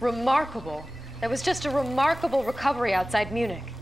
Remarkable. That was just a remarkable recovery outside Munich.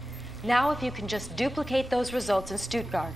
Now, if you can just duplicate those results in Stuttgart.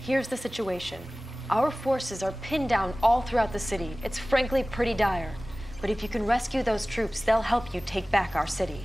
Here's the situation. Our forces are pinned down all throughout the city. It's frankly pretty dire. But if you can rescue those troops, they'll help you take back our city.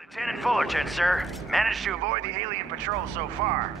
Lieutenant Fullerton, sir. Managed to avoid the alien patrol so far.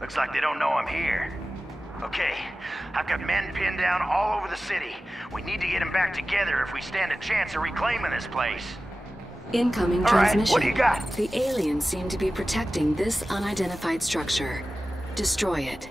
Looks like they don't know I'm here. Okay, I've got men pinned down all over the city. We need to get them back together if we stand a chance of reclaiming this place. Incoming All right, transmission. what do you got? The aliens seem to be protecting this unidentified structure. Destroy it.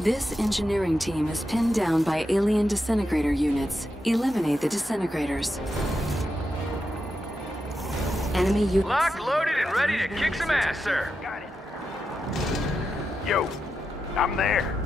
This engineering team is pinned down by alien disintegrator units. Eliminate the disintegrators. Enemy units. Locked, loaded, and ready to kick some ass, sir. Got it. Yo, I'm there.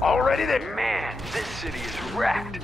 Already there. Man, this city is wrecked.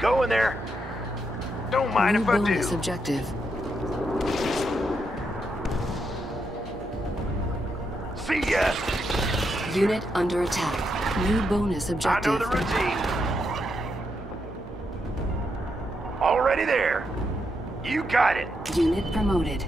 Go in there. Don't mind New if I bonus do. objective. See ya. Unit under attack. New bonus objective. I know the routine. Already there. You got it. Unit promoted.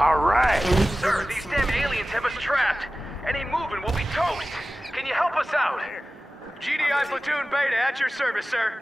All right. Sir, these damn aliens have us trapped. Any movement will be toast. Can you help us out? GDI Platoon Beta at your service, sir.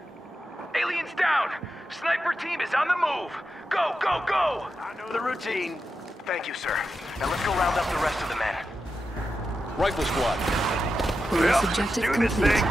Aliens down. Sniper team is on the move. Go, go, go! I know the routine. Thank you, sir. Now let's go round up the rest of the men. Rifle squad. Well, let's objective do this complete. thing.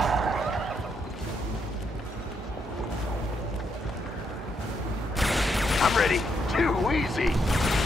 I'm ready. Too easy.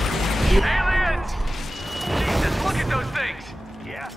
Aliens! Jesus, look at those things! Yeah.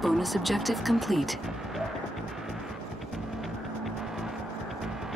Bonus objective complete.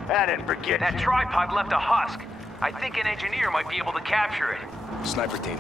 I didn't forget. That tripod left a husk. I think an engineer might be able to capture it. Sniper team.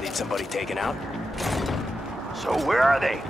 Need somebody taken out? So where are they?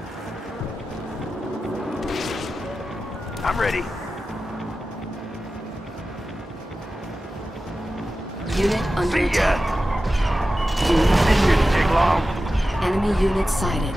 I'm ready. Unit under See attack. This shouldn't take long. Enemy unit sighted.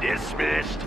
Dismissed.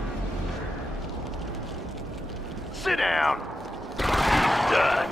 Sit down. Done.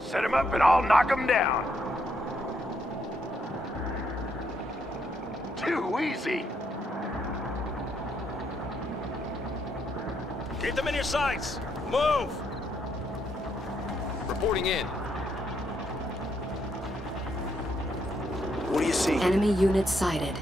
Set him up and I'll knock him down. Too easy. Get them in your sights! Move! Reporting in. What do you see? Enemy unit sighted.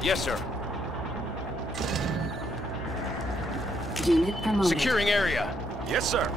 Yes, sir. Unit promoted. Securing area. Yes, sir.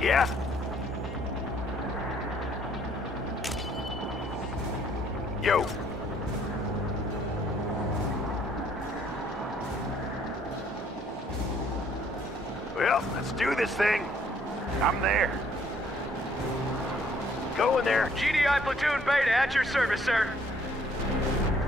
Yeah? Yo. Well, let's do this thing. I'm there. Go in there. GDI Platoon Beta at your service, sir.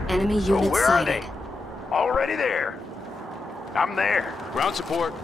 Enemy So unit where are they? Already there. I'm there. Ground support.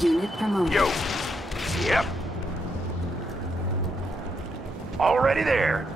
Unit promoted. Yo. Yep. Already there.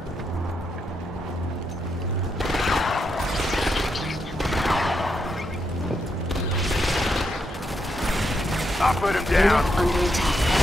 Put him Unit down. under attack.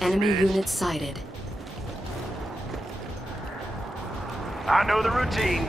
Enemy Dismissed. unit sighted. I know the routine.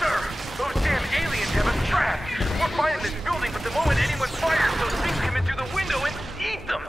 Sir, those damn aliens have us trapped. We're fine in this building, but the moment anyone fires, those things come in through the window and eat them.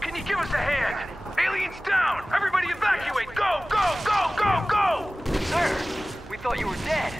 Can you give us a hand? Aliens down! Everybody evacuate! Go, go, go, go, go! Sir, we thought you were dead.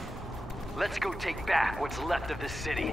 Let's go take back what's left of this city.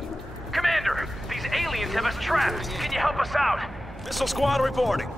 Commander, these aliens have us trapped. Can you help us out? Missile squad reporting.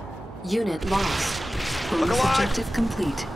Unit lost. Bonus alive. objective complete.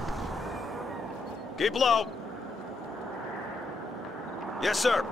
Keep low. Yes, sir.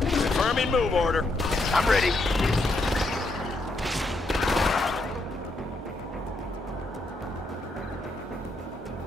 Confirming move order. I'm ready.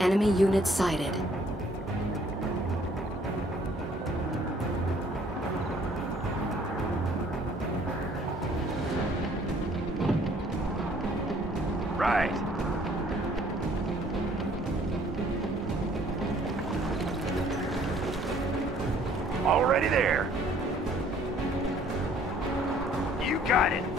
Enemy unit sighted.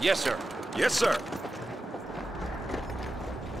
Yes, sir. Yes, sir.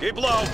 Keep low.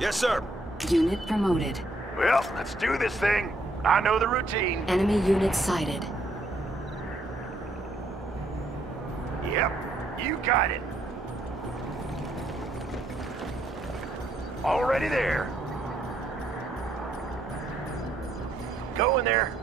Yes, sir. Unit promoted. Well, let's do this thing. I know the routine. Enemy unit sighted. Yep, you got it. Already there. Go in there.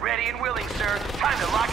Ready and willing, sir. Time to lock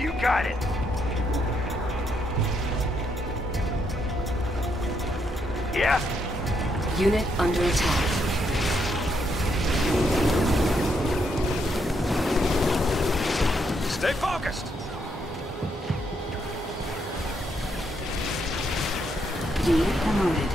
You got it. Yeah, Unit under attack. Stay focused. Unit promoted.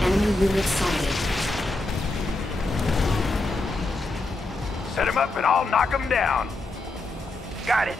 Enemy unit sighted. Set him up and I'll knock him down. Got it.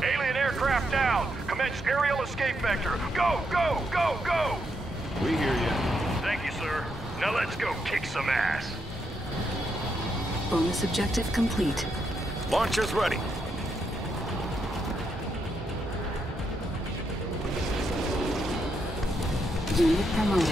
Alien aircraft down. Commence aerial escape vector. Go, go, go, go! We hear you. Thank you, sir. Now let's go kick some ass. Bonus objective complete. Launcher's ready. Unit promoted.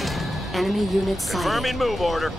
Enemy unit sighted. Confirming move order.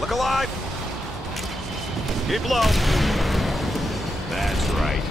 Look alive. Keep low. That's right.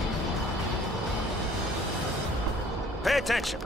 Pay attention.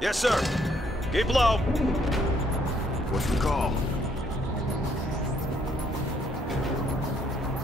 Yes, sir. Keep low. What's the call?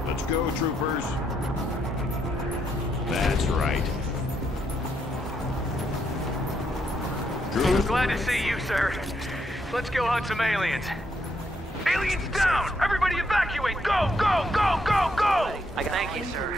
Let's go, troopers. That's right. Glad to see you, sir. Let's go hunt some aliens. Aliens down! Everybody evacuate! Go, go, go, go, go! I thank you, sir.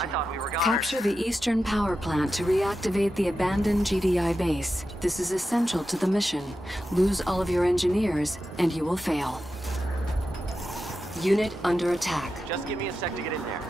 I thought we were gone. Capture the eastern power plant to reactivate the abandoned GDI base. This is essential to the mission. Lose all of your engineers, and you will fail. Unit under attack. Just give me a sec to get in there.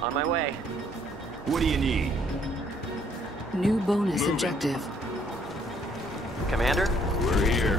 On my way. What do you need? New bonus objective. Commander? We're here.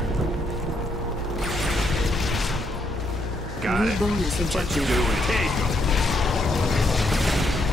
Got New it. bonus objective. Do it. Hey.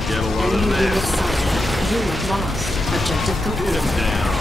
Get a load Enemy of unit this. sighted. Unit lost. Objective Hit complete. him down.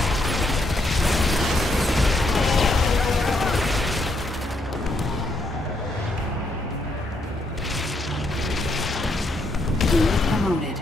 Unit promoted.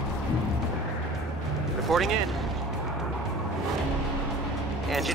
Reporting in.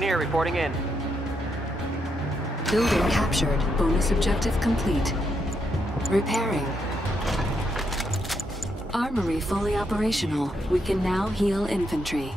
Engineer reporting in. Building captured. Bonus objective complete. Repairing. Armory fully operational. We can now heal infantry.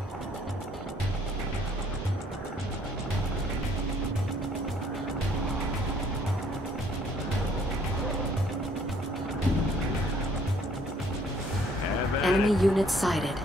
Enemy it. unit sighted.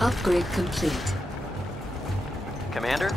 Upgrade complete. Commander?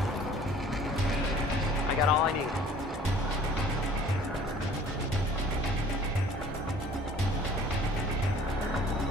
I got all I need.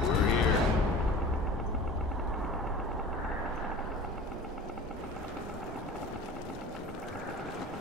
We're here.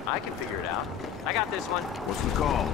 I can figure it out. I got this one. What's the call?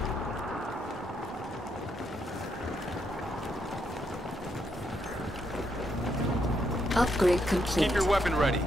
Upgrade complete. Keep your weapon ready.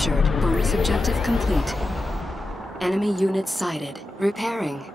Captured. Bonus objective complete. Enemy unit sighted. Repairing.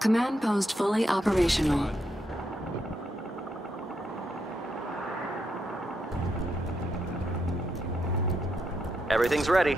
Command post fully operational. Everything's ready.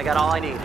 I got all I need.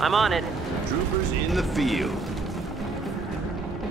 I'm on it. Troopers in the field.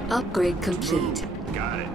Upgrade complete. Got it.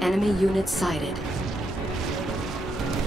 Enemy unit sighted.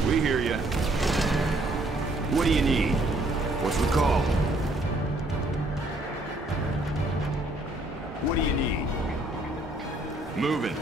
We hear you. What do you need? What's the call? What do you need? Moving.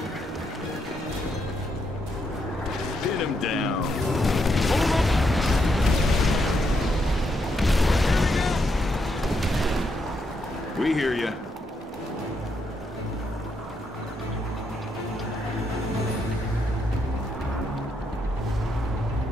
Pin him down. We hear you.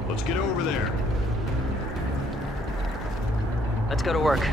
Let's get over there. Let's go to work.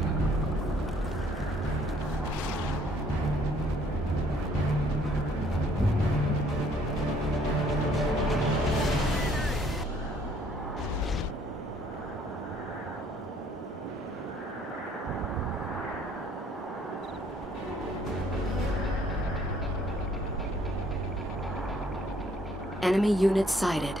Enemy unit sighted.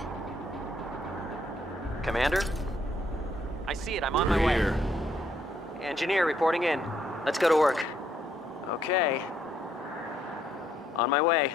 Commander? I see it. I'm on We're my way. here. Engineer reporting in. Let's go to work. Okay. On my way.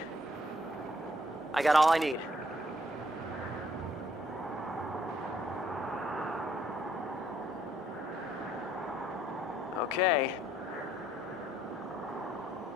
I got all I need. Okay.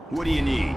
What do you need?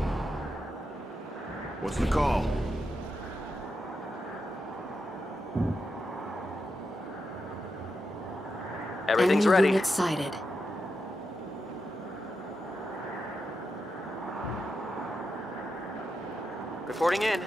What's the call? Everything's ready. sighted. Reporting in.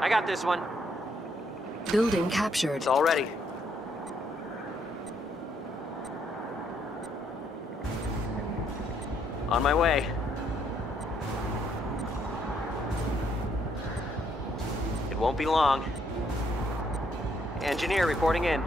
I got this one. Building captured. It's all ready. On my way. It won't be long. Engineer reporting in.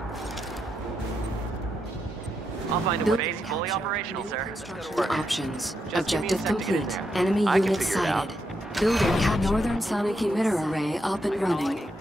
I'll find a way. Building Base fully operational, sir. Let's go to construction work. Options. Just give me a Objective sec to get in complete. Enemy I unit figure it out. sighted. Building cap Northern Sonic Emitter Array up and got all I running.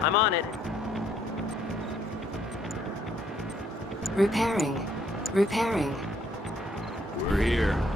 I'm on it. Repairing. Repairing. We're here.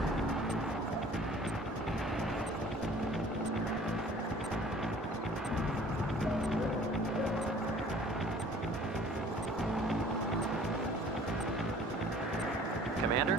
Commander?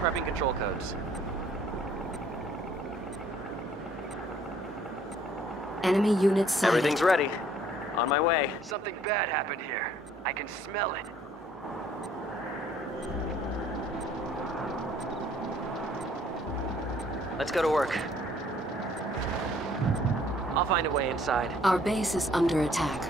Prepping control codes. Enemy unit sighted. Everything's ready. On my way. Something bad happened here. I can smell it. Let's go to work. I'll find a way inside. Our base is under attack.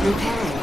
Repairing.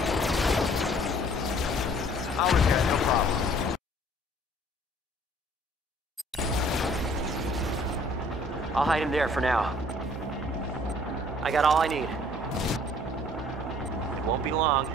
I'll repair, no problem. I'll hide him there for now. I got all I need. It won't be long.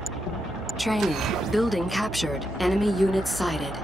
Training. Building captured. Enemy units sighted.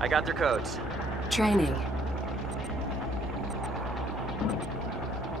I got their codes. Training.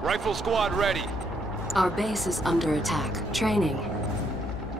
Rifle squad ready. Our base is under attack. Training.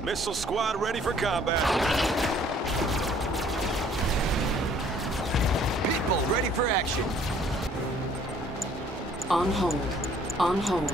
Missile squad ready for combat. Pitbull ready for action. On hold. On hold.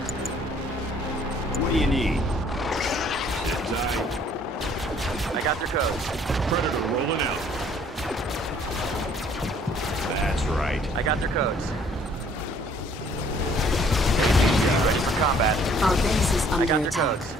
What do you need? I got your code. Predator rolling out. That's right. I got their codes. Combat. Our base is I under got their attack. codes.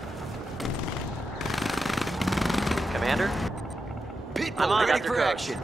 Commander, Pitbull I'm on ready after for codes. action.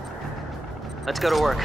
let's go to work.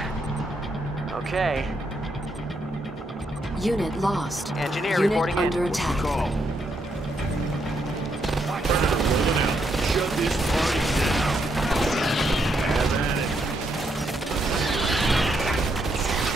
Okay, Unit lost. Engineer Unit reporting in. under What's the attack. call? Predator rolling out. Shut this party down. Have at it.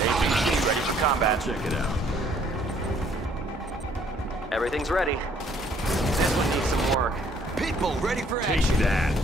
APC ready for combat. Check it out. Everything's ready. This one needs some work. Pitbull ready for Take action. that.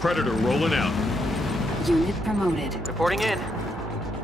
Predator rolling out. Unit promoted. Reporting in.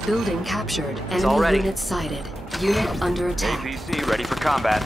Building captured. Enemy all ready. unit sighted. Unit under attack. APC ready for combat.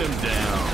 Pin him down.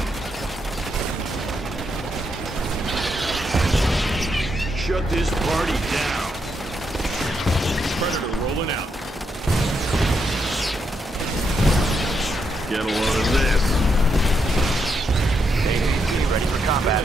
Shut this party down. Predator rolling out. Get a load of this. APC ready for combat.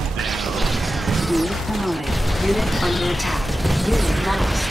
Unit promoted. Unit under attack. Unit lost.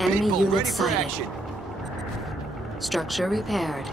Enemy Pitbull unit ready sighted. Structure repaired.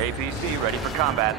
APC ready for combat.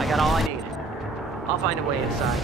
I got all I need. I'll find a way inside.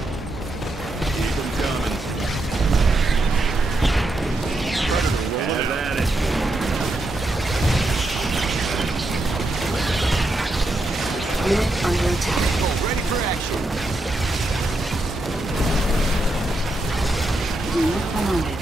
Keep them coming. Predator rolling at it. Unit under attack. Pitbull ready for action. Unit promoted.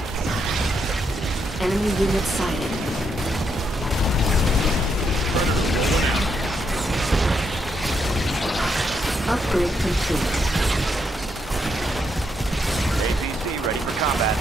Enemy unit sighted. Upgrade complete. APC ready for combat.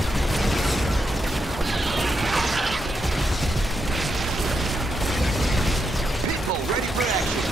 Pitbull ready for action.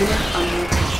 Unit under attack.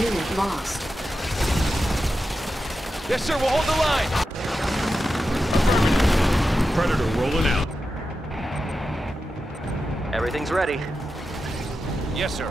Unit lost. Yes, sir, we'll hold the line. Predator rolling out. Everything's ready. Yes, sir.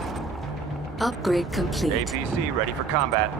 Upgrade complete. APC ready for combat.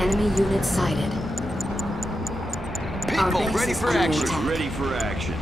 Enemy unit sighted. Pitbull ready for action. attack. Ready for action.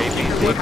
APC.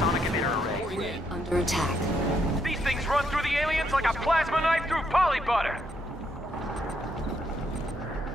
Sonic emitter array. Under attack. These things run through the aliens like a plasma knife through poly butter.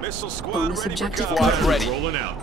Missile squad Bonus ready for objective combat. complete. Ready. Rolling out.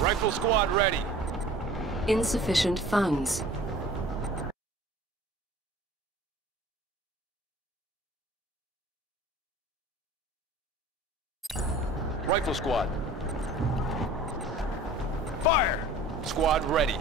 Rifle squad ready. Insufficient funds. Rifle squad. Fire! Squad ready.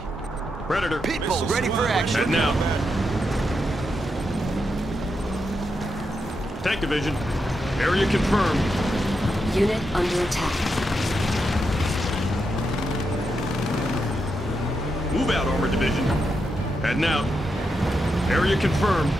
Predator. Pitbull Missile ready for action. Heading out. Tank division. Area confirmed. Unit under attack. Move out, armored division. Heading out. Area confirmed.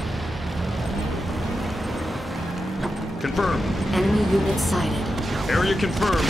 Confirmed. Enemy unit sighted. Area confirmed.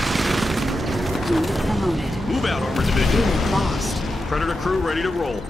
Unit promoted. Move out, armored division. Unit lost. Predator crew ready to roll.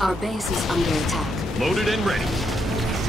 Our base is under attack. Loaded and ready.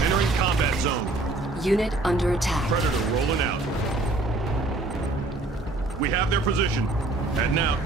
Entering combat zone. Unit under attack. Predator rolling out. We have their position. Heading out.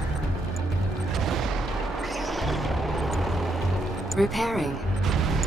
Repairing.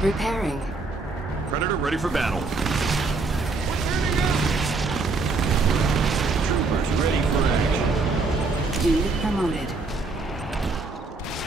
Repairing. Predator ready for battle. Troopers ready for action. Unit promoted.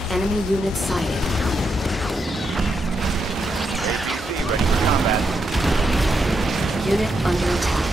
Enemy unit sighted. Combat. Unit under attack.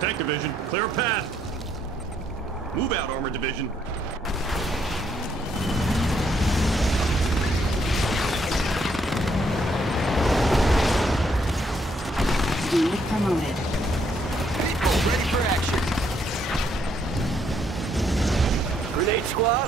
Tank division, clear a path. Move out, armor division. Unit promoted.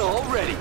Grenade squad all ready.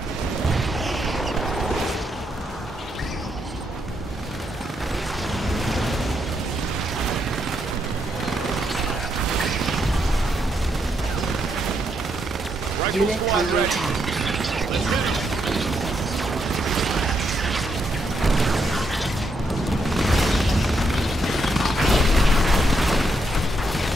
Unit under attack.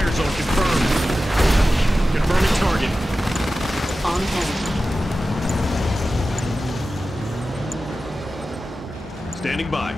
Fire zone confirmed. Confirming target. On hold. Standing by.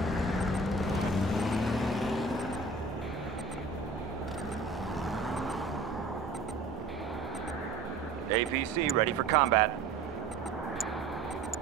APC ready for combat.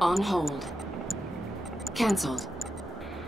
On hold. Cancelled.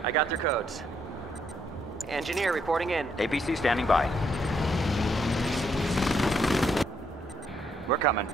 I got their codes. Engineer reporting in. APC standing by. We're coming.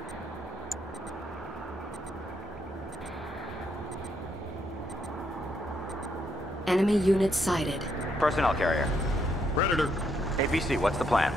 Enemy unit sighted. Personnel carrier. Predator. APC, what's the plan?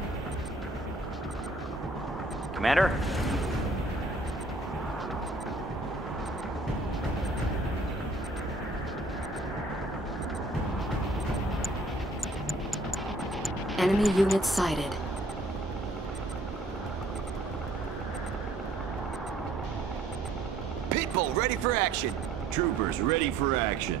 Pitbull ready for action. Troopers ready for action.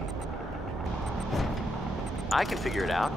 I can figure it out.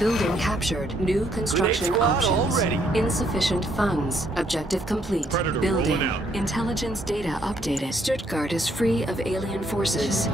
Building captured. New construction options. ready. Insufficient funds. Objective complete. Predator Building. Intelligence data updated. Stuttgart is free of alien forces.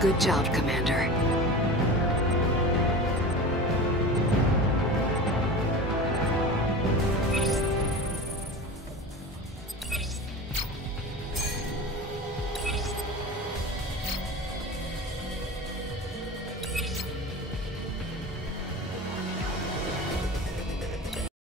Good job, Commander.